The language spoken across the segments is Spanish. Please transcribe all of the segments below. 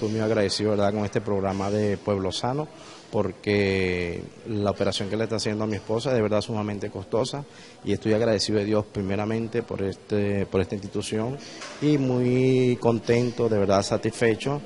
estoy muy agradecido ¿verdad? con este programa de Pueblo Sano porque la operación que le está haciendo a mi esposa es de verdad sumamente costosa y estoy agradecido de Dios primeramente por, este, por esta institución y muy contento, de verdad satisfecho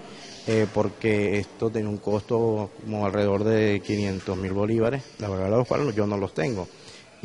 eh, porque esto tiene un costo como alrededor de 500 mil bolívares, la verdad los cuales yo no los tengo.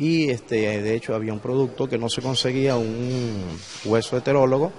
Y este, de hecho había un producto que no se conseguía, un hueso heterólogo,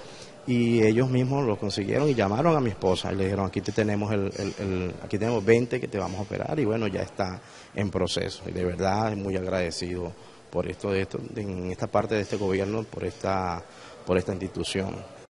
y ellos mismos lo consiguieron y llamaron a mi esposa y le dijeron aquí te tenemos el, aquí tenemos 20 que te vamos a operar y bueno ya está en proceso. Y de verdad muy agradecido por esto de esto en esta parte de este gobierno por esta por esta institución